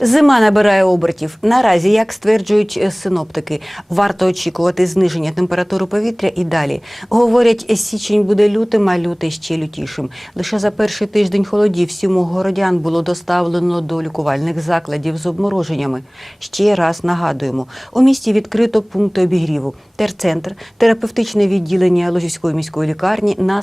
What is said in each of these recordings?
Зима набирає обертів. Наразі, як стверджують е, синоптики, варто очікувати зниження температури повітря і далі. Говорять, січень буде лютим, а лютий ще лютішим. Лише за перший тиждень холодів сімох городян було доставлено до лікувальних закладів з обмороженнями. Ще раз нагадуємо, у місті відкрито пункти обігріву, терцентр, терапевтичне відділення Лозівської міської лікарні на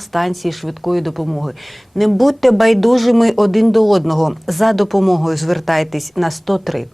станції швидкої допомоги. Не будьте байдужими один до одного. За допомогою звертайтесь на 103.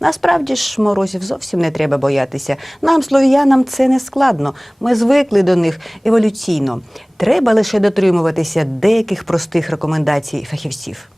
Насправді ж морозів зовсім не треба боятися. Нам, слов'янам, це не складно. Ми звикли до них еволюційно. Треба лише дотримуватися деяких простих рекомендацій фахівців.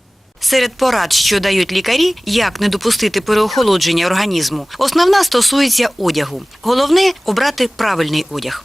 Серед порад, що дають лікарі, як не допустити переохолодження організму, основна стосується одягу. Головне обрати правильний одяг.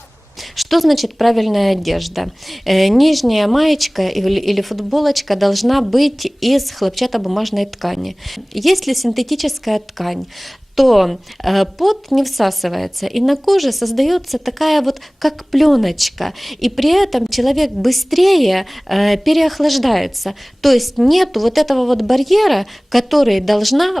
Что значит правильная одежда? Э, Нижняя маечка или, футболочка должна быть из хлопчатобумажной ткани. Если синтетическая ткань, то э, пот не всасывается, и на коже создается такая вот как пленочка, и при этом человек быстрее э, переохлаждается. То есть нет вот этого вот барьера, который должна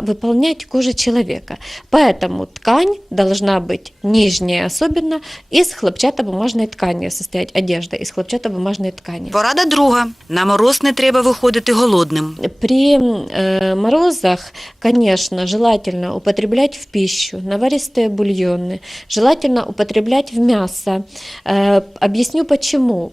выполнять кожа человека. Поэтому ткань должна быть нижняя особенно из хлопчатобумажной ткани, состоять одежда из хлопчатобумажной ткани. Порада друга: на мороз не треба виходити голодним. При э, морозах, конечно, желательно употреблять в пищу наваристые бульоны, желательно употреблять в мясо. Э, объясню почему.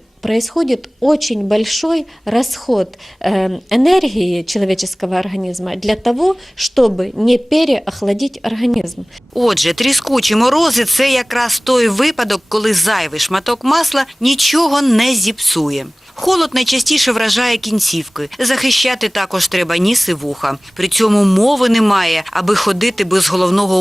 Происходит очень большой расход э, энергии человеческого организма для того, чтобы не переохладить организм. Отже, тріскучі морози це якраз той випадок, коли зайвий шматок масла нічого не зіпсує. Холод найчастіше вражає кінцівки. Захищати також треба ніс і вуха. При цьому мови немає, аби ходити без головного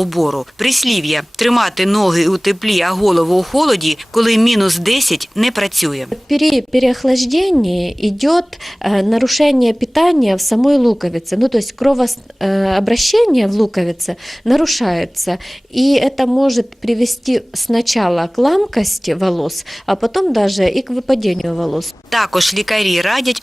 убору. Прислів'я тримати ноги у теплі, а голову у холоді, коли мінус 10 не працює. При переохлаждении идет э, нарушение питания в самой луковице. Ну, то есть кровообращение в луковице нарушается. И это может привести сначала к ламкости волос, а потом даже и к выпадению волос. Також лікарі радять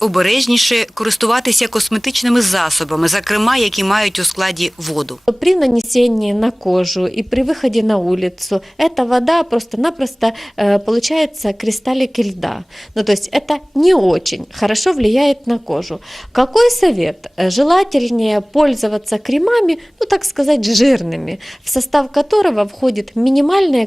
обережніше користуватися косметичними засобами, зокрема, які мають у складі воду. При нанесении на кожу и при выходе на улицу эта вода просто-напросто э, получается кристаллики льда. Ну, то есть это не очень хорошо влияет на кожу. Какой совет? Э, Желательнее пользоваться кремами, ну так сказать, жирными, в состав которого входит минимальное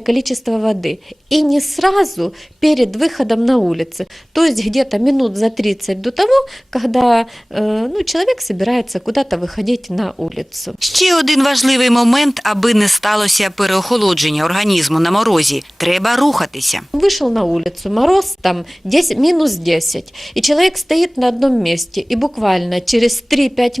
количество воды. И не сразу перед выходом на улицу. То есть где-то минут за 30 до того, когда э, ну, человек собирается куда-то выходить на улицу. Ще один важливий момент, аби не сталося переохолодження організму на морозі. Треба рухатися. Вышел на улицу, мороз там 10, минус 10, и человек стоит на одном месте, и буквально через 3-5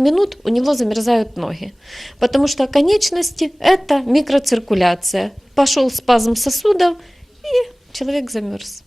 минут у него замерзают ноги. Потому что конечности – это микроциркуляция. Пошел спазм сосудов, и человек замерз.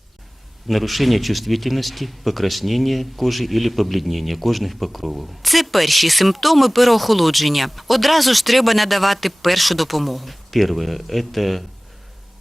нарушение чувствительности, покраснение кожи или побледнение кожных покровов. Це перші симптоми переохолодження. Одразу ж треба надавати першу допомогу. Первое – это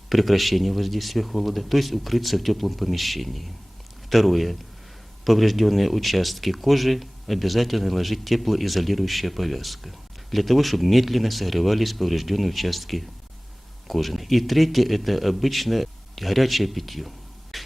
прекращение воздействия холода, то есть укрыться в теплом помещении. Второе – поврежденные участки кожи обязательно наложить теплоизолирующая повязка, для того, чтобы медленно согревались поврежденные участки кожи. И третье – это обычно горячее питье.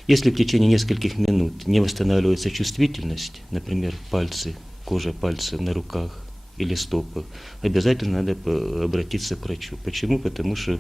Если в течение нескольких минут не восстанавливается чувствительность, например, пальцы, кожа пальцев на руках или стопах, обязательно надо обратиться к врачу. Почему? Потому что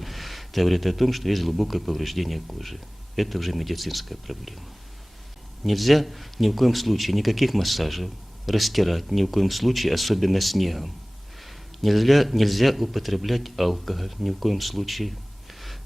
это говорит о том, что есть глубокое повреждение кожи. Это уже медицинская проблема. Нельзя ни в коем случае никаких массажев растирать, ни в коем случае, особенно снегом. Нельзя, нельзя употреблять алкоголь ни в коем случае,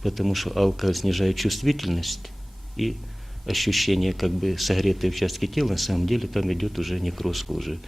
потому что алкоголь снижает чувствительность и ощущение как бы согретые участки тела, на самом деле там идет уже некроз кожи.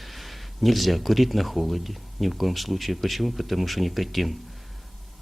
Нельзя курить на холоде ни в коем случае. Почему? Потому что никотин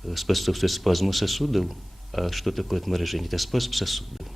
э, способствует спазму сосудов, а что такое отморожение? Это спазм сосудов.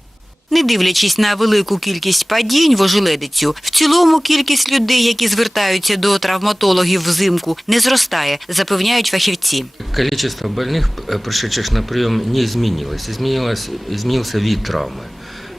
Не дивлячись на велику кількість падінь в ожеледицю, в цілому кількість людей, які звертаються до травматологів взимку, не зростає, запевняють фахівці. Количество больных, э, пришедших на прием, не изменилось. изменилось. Изменился вид травмы.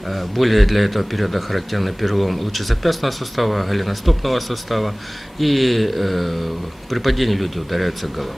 Э, Более для этого периода характерный перелом лучезапястного сустава, голеностопного сустава. И э, при падении люди ударяются головой.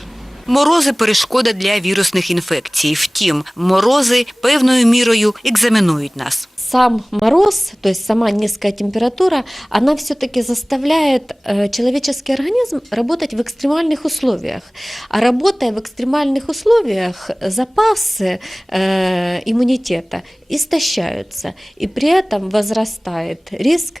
Морози – перешкода для вірусних інфекцій. Втім, морози певною мірою екзаменують нас. Сам мороз, то есть сама низкая температура, она все-таки заставляет э, человеческий организм работать в экстремальных условиях. А работая в экстремальных условиях, запасы э, иммунитета истощаются, и при этом возрастает риск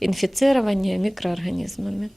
инфицирования микроорганизмами.